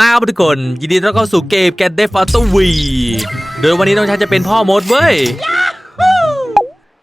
มาครับทุกคน ยินดีต้อนรับเข้าสู่เกมแกนเดฟอ u ตวีโดยวันนี้น้องชายจะเป็นพ่อมดเว้ย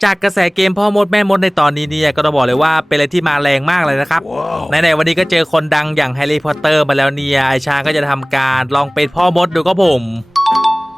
จากกระแสเกมพ่อมดแม่มดในตอนนี้เนี่ยก็ต้องบอกเลยว่าเป็นอะไรที่มาแรงมากเลยนะครับ ในๆวันนี้ก็เจอคนดังอย่างแฮร์รี่พอตเตอร์มาแล้วเนี่ยไอชาก็จะทำการลองเป็นพ่อมดดูก็ผม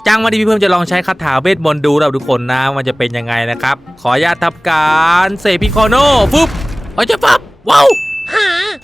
จังวันนี้พี่เพิ่มจะลองใช้คาถาเวทมนต์ดูเราทุกคนนะมันจะเป็นยังไงนะครับ ขออนุญาตทำการเสกพี่คอโน่ฟึบเอาจะปั๊บว้าว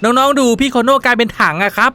น้องๆดูพี่คอโน่กลายเป็นถังอะครับ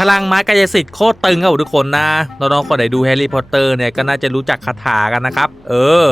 พลังไม้กายสิทธิ์โคตรตึงครับทุกคนนะน้องๆคนไหนดูแฮร์รี่พอตเตอร์เนี่ยก็น่าจะรู้จักคาถากันนะครับ เออ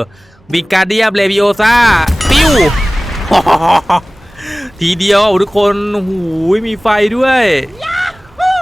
วิการเดียมเลวิโอซาปิ้วทีเดียวทุกคนหูยมีไฟด้วย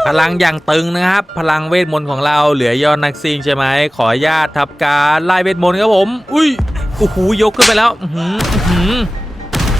พลังอย่างตึงนะครับ พลังเวทมนต์ของเราเหลือยอดนักซิงใช่ไหมขออนุญาตทับการไล่เวทมนต์ครับผม อุ้ยโอ้โหยกขึ้นไปแล้วหืออื้อหือ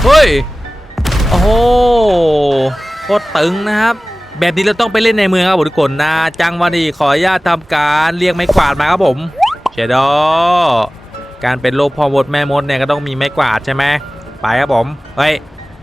เฮ้ยโอ้โหโคตรตึงนะครับ แบบนี้เราต้องไปเล่นในเมืองครับผมทุกคนนะจังวะนี้ขออนุญาตทำการเรียกไม้กวาดมาครับผมเชดอการเป็นโลกพ่อมดแม่มดเนี่ยก็ต้องมีไม้กวาดใช่ไหมไปครับผมเฮ้ย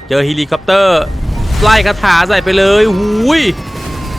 เจอเฮลิคอปเตอร์ไล่คาถาใส่ไปเลยหูย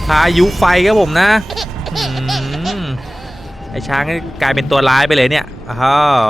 พายุไฟครับผมนะอมไอช้างกลายเป็นตัวร้ายไปเลยเนี่ยอ้าว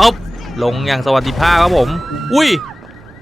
อ๊บลงอย่างสวัสดิภาพครับผม อุ้ย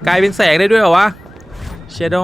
กลายเป็นแสงได้ด้วยเหรอวะ เชโด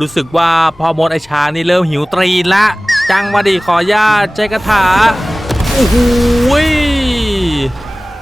รู้สึกว่าพอมดไอช้างนี่เริ่มหิวตรีนละ จังมาดิขอญาตใช้คาถาโอ้โหย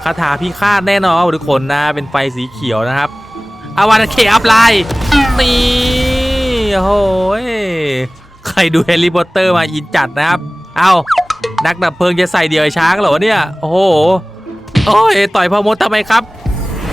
คาถาพิฆาตแน่นอนครับทุกคนนะ เป็นไฟสีเขียวนะครับอาวานเคอัพไลน์นี่โอ้โหยใครดูแฮร์รี่พอตเตอร์มาอินจัดนะครับ เอ้านักดับเพลิงจะใส่เดี่ยวไอ้ช้างเหรอวะเนี่ย โอ้โห โอ้ยต่อยพอมดทำไมครับ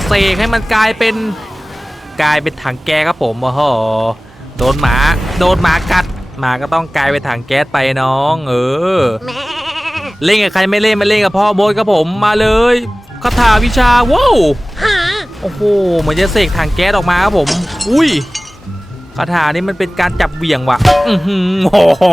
เสกให้มันกลายเป็น กลายเป็นถังแก๊สครับผมโอ้โหโดนหมา โดนหมากัดหมาก็ต้องกลายเป็นถังแก๊สไปน้อง เออเล่นกับใครไม่เล่นมาเล่นกับพ่อมดครับผมมาเลยคาถาวิชาว้าวโอ้โหเหมือนจะเสกถังแก๊สออกมาครับผม อุ้ยคาถานี่มันเป็นการจับเหวี่ยงว่ะอือหือโอ้โห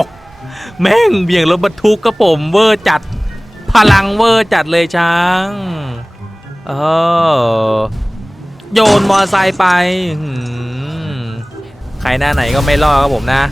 แม่งเหวี่ยงรถบรรทุกกระผมเวอร์จัด พลังเวอร์จัดเลยช้างเออ โยนมอไซค์ไปใครหน้าไหนก็ไม่รอดครับผมนะ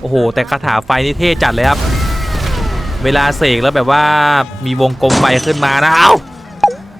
โอ้โห แต่คาถาไฟนี่เท่จัดเลยครับ เวลาเสกแล้วแบบว่ามีวงกลมไฟขึ้นมานะ เอ้า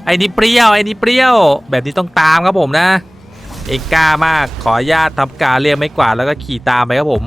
ไอ้นี่เปรี้ยวไอ้นี่เปรี้ยว แบบนี้ต้องตามครับผมนะ เอกกล้ามากขออนุญาตทำการเรียกไม่กวาดแล้วก็ขี่ตามไปครับผม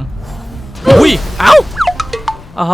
อุ้ย เอ้าอ๋อ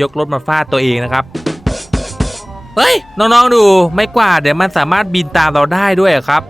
ยกรถมาฟาดตัวเองนะครับ เฮ้ย น้องๆดูไม่กวาดเดี๋ยวมันสามารถบินตามเราได้ด้วยเหรอครับ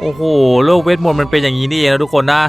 โอ้โหโลกเวทมนต์มันเป็นอย่างนี้นี่เองนะทุกคนนะ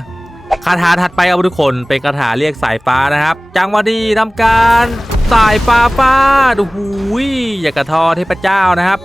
คาถาถัดไปเอาทุกคนเป็นคาถาเรียกสายฟ้านะครับ จังหวะดีทำการสายฟ้าฟาดโอ้โหยอย่ากระทอเทพเจ้านะครับ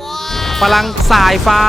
พลังสายฟ้า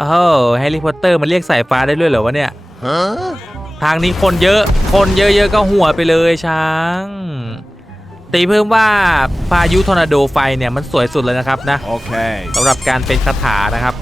เออแฮร์รี่พอตเตอร์มันเรียกสายฟ้าได้ด้วยเหรอวะเนี่ยทางนี้คนเยอะ คนเยอะๆก็หัวไปเลยช้าง ตีเพิ่มว่าพายุทอร์นาโดไฟเนี่ยมันสวยสุดเลยนะครับนะ Okay. สำหรับการเป็นคาถานะครับ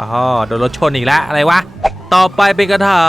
อ๋อโดนรถชนอีกแล้วอะไรวะต่อไปเป็นคาถา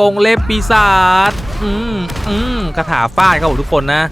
กรงเล็บปีศาจอืมอืมคาถาฟาดครับผมทุกคนนะ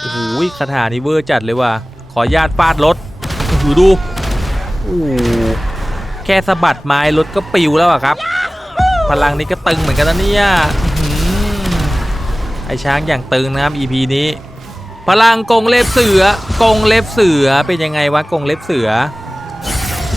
โอ้โหคาถานี้เวอร์จัดเลยว่ะขออนุญาตฟาดรถโอ้โหดูโอ้โหแค่สะบัดไม้รถก็ปิวแล้วอะครับ พลังนี้ก็ตึงเหมือนกันนะเนี่ยอื้อหือไอช้างอย่างตึงนะครับ EP นี้ พลังกงเล็บเสือกงเล็บเสือเป็นยังไงวะกงเล็บเสือ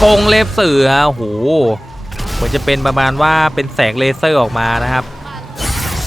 กงเล็บเสือโอ้โหเหมือนจะเป็นประมาณว่าเป็นแสงเลเซอร์ออกมานะครับ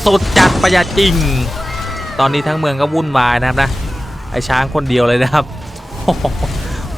สุดจัดประหยัดจริง ตอนนี้ทั้งเมืองก็วุ่นวายนะครับนะไอช้างคนเดียวเลยนะครับ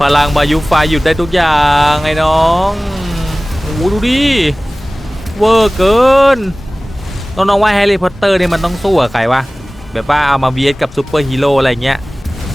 พลังพายุไฟหยุดได้ทุกอย่างไอ้น้องโอ้โหดูดิเวอร์เกินน้องๆว่าแฮร์รี่พอตเตอร์เนี่ยมันต้องสู้กับใครวะ แบบว่าเอามาเวียดกับซูเปอร์ฮีโร่อะไรเงี้ย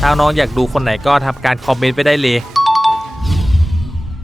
ถ้าน้องอยากดูคนไหนก็ทำการคอมเมนต์ไปได้เลย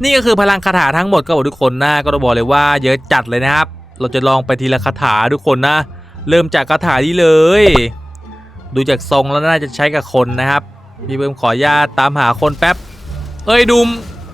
นี่ก็คือพลังคาถาทั้งหมดก็บอกทุกคนนะก็ต้องบอกเลยว่าเยอะจัดเลยนะครับ เราจะลองไปทีละคาถาทุกคนนะ เริ่มจากคาถานี้เลย ดูจากทรงแล้วน่าจะใช้กับคนนะครับพี่เบิ้มขอญาตตามหาคนแป๊บ เอ้ยดุม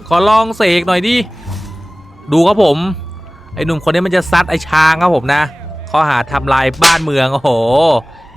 ขอลองเสกหน่อยดิ ดูครับผม ไอ้หนุ่มคนนี้มันจะซัดไอ้ช้างครับผมนะ ข้อหาทำลายบ้านเมืองโอ้โห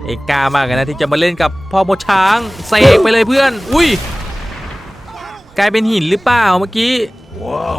เอกกล้ามากเลยนะที่จะมาเล่นกับพ่อมดช้างเสกไปเลยเพื่อน อุ้ยกลายเป็นหินหรือเปล่าเมื่อกี้ Whoa.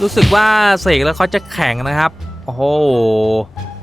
รู้สึกว่าเสกแล้วเขาจะแข็งนะครับ โอ้โห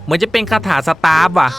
เหมือนจะเป็นคาถาสตาร์ฟว่ะ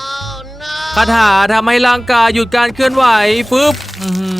คาถาทำให้ร่างกายหยุดการเคลื่อนไหวฟึบอื้อหื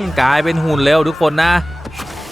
อกลายเป็นหุ่นแล้วทุกคนนะ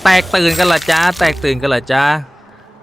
แตกตื่นกันเหรอจ้าแตกตื่นกันเหรอจ้า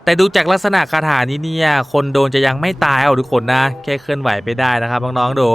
แต่ดูจากลักษณะคาถานี้เนี่ย คนโดนจะยังไม่ตายเอาทุกคนนะ แค่เคลื่อนไหวไปได้นะครับน้องๆดู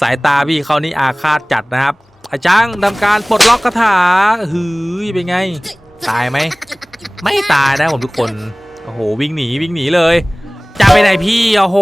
สายตาพี่เขานี่อาฆาตจัดนะครับ อาจารย์ทำการปลดล็อกคาถาหือเป็นไง ตายไหม ไม่ตายนะผมทุกคน โอ้โหวิ่งหนีวิ่งหนีเลย จะไปไหนพี่โอ้โห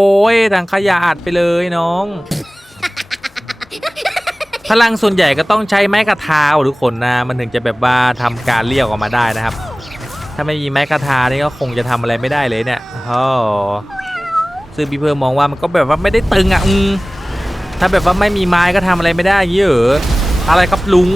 ทางขยะอัดไปเลยน้อง พลังส่วนใหญ่ก็ต้องใช้ไม้กระทาทุกคนนะ มันถึงจะแบบว่าทำการเรียกออกมาได้นะครับ ถ้าไม่มีไม้กระทานี่ก็คงจะทำอะไรไม่ได้เลยเนี่ยโอ้ ซึ่งพี่เพิ่มมองว่ามันก็แบบว่าไม่ได้ตึงอะอืมถ้าแบบว่าไม่มีไม้ก็ทำอะไรไม่ได้อย่างเหรออะไรครับลุง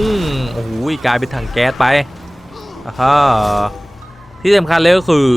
โอ้โหกลายเป็นถังแก๊สไปอ้าวที่สำคัญเลยก็คือ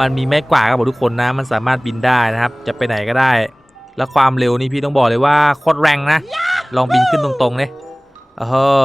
มันมีไม้กวาดครับทุกคนนะ มันสามารถบินได้นะครับ จะไปไหนก็ได้ แล้วความเร็วนี่พี่ต้องบอกเลยว่าโคตรแรงนะ ลองบินขึ้นตรงๆเลยเอ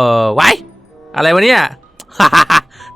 อไว้อะไรวะเนี่ย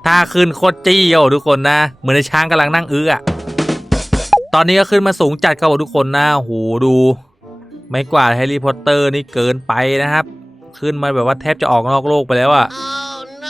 ถ้าขึ้นโคตรจี้โอ้ทุกคนนะ เหมือนในช้างกำลังนั่งอื้ออะ ตอนนี้ก็ขึ้นมาสูงจัดครับผมทุกคนนะโหดูไม้กวาดแฮร์รี่พอตเตอร์นี่เกินไปนะครับ ขึ้นมาแบบว่าแทบจะออกนอกโลกไปแล้วอะ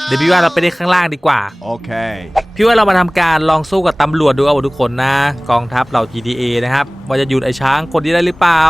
เดี๋ยวพี่ว่าเราไปได้ข้างล่างดีกว่า Okay. พี่ว่าเรามาทำการลองสู้กับตำรวจดูครับผมทุกคนนะ กองทัพเหล่า GTA นะครับว่าจะหยุดไอ้ช้างคนนี้ได้หรือเปล่า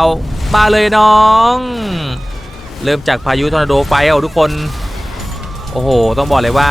มาเลยน้อง เริ่มจากพายุทอร์นาโดไฟครับผมทุกคน โอ้โห ต้องบอกเลยว่า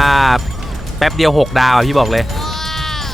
แป๊บเดียว 6 ดาวอะพี่บอกเลย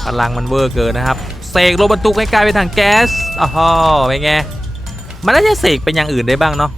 พลังมันเวอร์เกินนะครับ เสกรถบรรทุกให้กลายเป็นถังแก๊สอ๋อเป็นไง มันน่าจะเสกเป็นอย่างอื่นได้บ้างเนาะ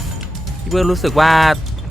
พี่เพิ่งรู้สึกว่า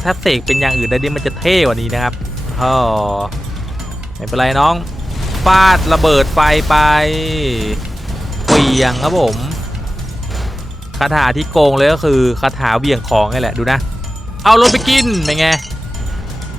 ถ้าเสกเป็นอย่างอื่นได้ดิมันจะเท่กว่านี้นะครับอ๋อไม่เป็นไรน้องฟาดระเบิดไฟไปเปียงครับผมคาถาที่โกงเลยก็คือคาถาเหวี่ยงของนี่แหละดูนะ เอารถไปกินเป็นไง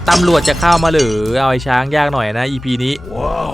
ตำรวจจะเข้ามาหรือเอาไอ้ช้างยากหน่อยนะ EP นี้ Whoa.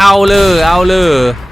เอาเลยเอาเลยเ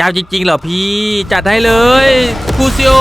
จ้าจริงๆเหรอพี่จัดให้เลยคูซิโอ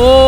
โอ้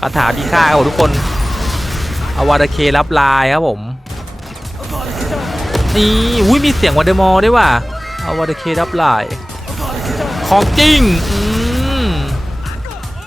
คาถาพิฆาครับทุกคนอวาดาเครับลายครับผมนี่อุ้ยมีเสียงวาเดมอร์ด้วยว่ะอวาดาเครับลายของจริง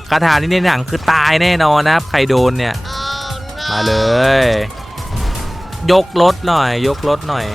คาถานี้ในหนังคือตายแน่นอนนะครับใครโดนเนี่ยมาเลย ยกรถหน่อย ยกรถหน่อย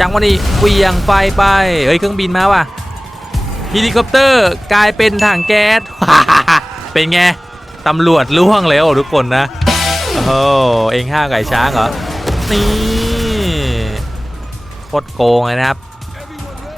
จังวันนี้เวียงไฟไป เฮ้ยเครื่องบินมาว่ะเฮลิคอปเตอร์กลายเป็นถังแก๊ส เป็นไงตำรวจล่วงแล้วทุกคนนะ โอ้เองห้าไก่ช้างเหรอ นี่โคตรโกงเลยนะครับ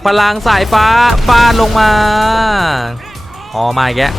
พลังสายฟ้าฟาดลงมาฮอมาอีกแล้ว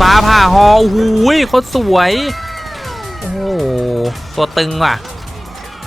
ฟ้าผ่าฮอโอ้โหโคตรสวย โอ้โหตัวตึงว่ะ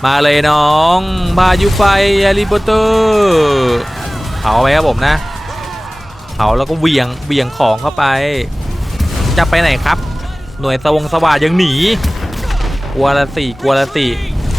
มาเลยน้องพายุไฟแฮร์รี่พอตเตอร์เผาไปครับผมนะเผาแล้วก็เวียงเวียงของเข้าไป จะไปไหนครับ หน่วยสวงสว่างยังหนีกัวละสี่กัวละสี่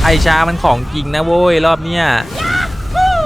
ไอชามันของจริงนะโว้ยรอบเนี้ย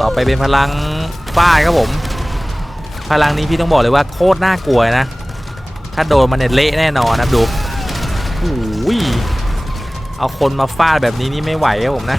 ต่อไปเป็นพลังฟ้าครับผม พลังนี้พี่ต้องบอกเลยว่าโคตรน่ากลัวนะ ถ้าโดนมันเนี่ยเละแน่นอนนะครับดูโอ้ย เอาคนมาฟาดแบบนี้นี่ไม่ไหวครับผมนะ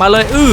มาเลยอื้อ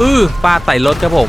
อื้อฟาดใส่รถครับผม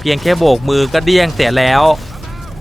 เพียงแค่โบกมือก็เดี้ยงเสียแล้ว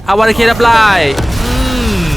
เอาวันเคดับไล่อืม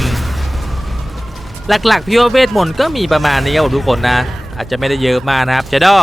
หลักๆพี่ว่าเวทมนต์ก็มีประมาณนี้ครับผมทุกคนนะ อาจจะไม่ได้เยอะมากนะครับเจดอ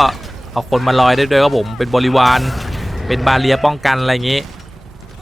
เอาคนมาลอยได้ด้วยครับผมเป็นบริวาร เป็นบาเรียป้องกันอะไรอย่างงี้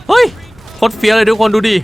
เฮ้ยโคตรเฟี้ยวเลยทุกคนดูดิ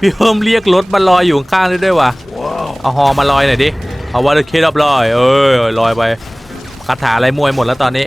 พี่เพิ่มเรียกรถมาลอยอยู่ข้างๆได้ด้วยว่ะ wow. เอาฮอมาลอยหน่อยดิ เอาวัตเคดับลอย เอ้ยลอยไปคาถาอะไรมวยหมดแล้วตอนนี้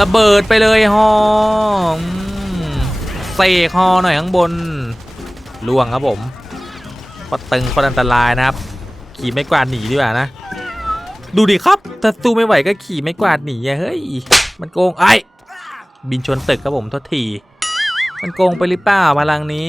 ระเบิดไปเลยฮออืมเสกฮอหน่อยข้างบนล่วงครับผมก็ตึงก็อันตรายนะครับ ขี่ไม่กวาดหนีดีกว่านะ ดูดิครับถ้าสู้ไม่ไหวก็ขี่ไม่กวาดหนีเฮ้ยมันโกงไอ้บินชนตึกครับผมทษทีมันโกงไปหรือเปล่าพลังนี้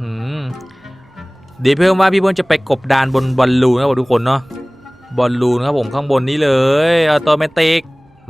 อื เดี๋ยวเพิ่มว่าพี่เพิ่มจะไปกบดานบนบอลลูนนะครับทุกคนเนาะบอลลูนครับผมข้างบนนี้เลยออโตเมติก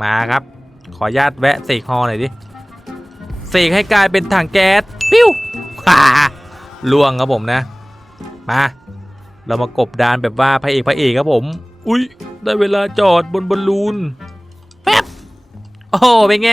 มาครับ ขอญาตแวะเสกฮอหน่อยดิเสกให้กลายเป็นถังแก๊สปิ้วล่วงครับผมนะ มา เรามากบดานแบบว่าพระเอกพระเอกครับผม อุ้ยได้เวลาจอดบนบอลลูนแป๊บโอ้เป็นไง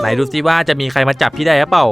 ไหนดูซิว่าจะมีใครมาจับพี่ได้หรือเปล่า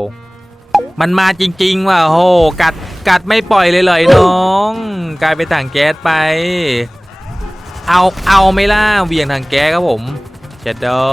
มันมาจริง ๆ ว่ะโหกัดกัดไม่ปล่อยเลยเลยน้อง กลายเป็นถังแก๊สไป เอาเอาไม่ล่าเวียงถังแก๊สครับผมเจ็ดดอ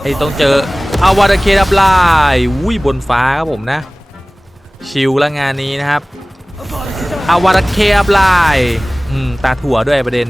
ไอต้องเจอเอาวาตเคดับไลน์อุ้ยบนฟ้าครับผมนะ ชิลล้วงานนี้นะครับเอาวาตเคดับไลอืมตาถั่วด้วยประเด็น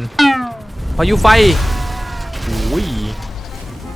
พายุไฟอุ้ย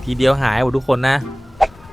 ทีเดียวหายหมดทุกคนนะ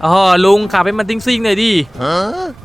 อ๋อลุงขับให้มันติ้งซิ่งหน่อยดิ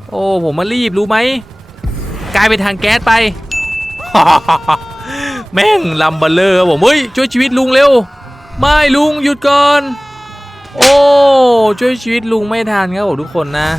โอ้ผมมารีบรู้ไหมกลายเป็นทางแก๊สไป แม่งลัมเบลเลอร์ครับผมเฮ้ยช่วยชีวิตลุงเร็ว ไม่ลุงหยุดก่อน โอ้ช่วยชีวิตลุงไม่ทันครับผมทุกคนนะ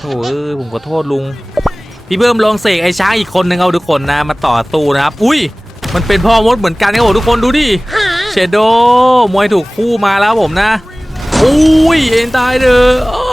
โถ่เอ้ยผมขอโทษลุง พี่เบิ้มลองเสกไอ้ช้างอีกคนนึงเอาทุกคนนะ มาต่อสู้นะครับ อุ้ย มันเป็นพ่อมดเหมือนกันครับผมทุกคนดูดิเชโดมวยถูกคู่มาแล้วครับผมนะ อุ้ยเอ็นตายเด้ออ้าว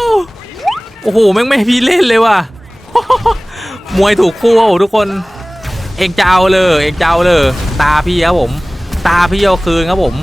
โอ้โหแม่งไม่พี่เล่นเลยว่ะมวยถูกคู่ครับผมทุกคน เองจะเอาเลย เองจะเอาเลย ตาพี่ครับผม ตาพี่เอาคืนครับผม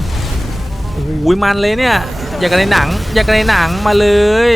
โอ้โหมันเลยเนี่ย อยากกันในหนัง อยากกันในหนังมาเลย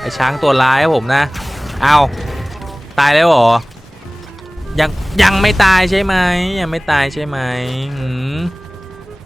ไอช้างตัวร้ายครับผมนะ เอาตายแล้วเหรอยังยังไม่ตายใช่ไหมยังไม่ตายใช่ไหม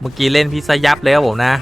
เมื่อกี้เล่นพิซซ่ายับเลยครับผมนะ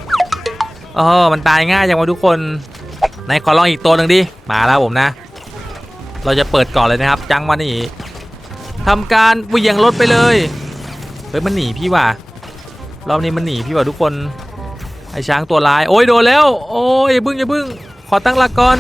เออมันตายง่ายจังวะทุกคน ไหนขอลองอีกตัวหนึ่งดิ มาแล้วผมนะ เราจะเปิดก่อนเลยนะครับ จังมานี่ทำการเวี่ยงรถไปเลย เฮ้ยมันหนีพี่ว่ะ รอบนี้มันหนีพี่ว่ะทุกคน ไอช้างตัวร้าย โอ้ยโดนแล้ว โอ้ยอย่าบึ้งอย่าบึ้ง ขอตั้งหลักก่อน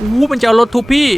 อู้มันจะเอารถทุบพี่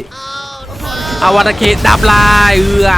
อวตารเคดับลายเอือ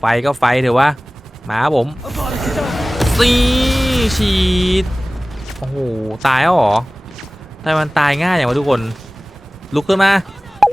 ไฟก็ไฟเถอะวะมาผมซีฉีด โอ้โห ตายแล้วเหรอ ทำไมมันตายง่ายอย่างวะทุกคน ลุกขึ้นมา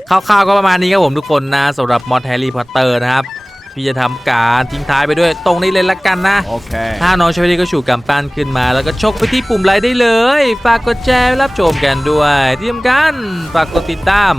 คร่าวๆก็ประมาณนี้ครับผมทุกคนนะสำหรับมอดแฮร์รี่พอตเตอร์นะครับพี่จะทำการทิ้งท้ายไปด้วยตรงนี้เลยละกันนะ Okay. ถ้าน้องชอบวิดีก็ชูกำปั้นขึ้นมา แล้วก็ชกไปที่ปุ่มไลค์ได้เลย ฝากกดแชร์รับชมกันด้วยที่สำคัญฝากกดติดตาม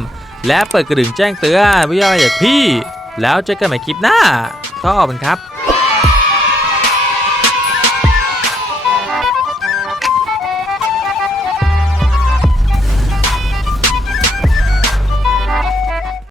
และเปิดกระดิ่งแจ้งเตือนเพื่ออยากพี่ แล้วเจอกันใหม่คลิปหน้าก็ขอบคุณครับ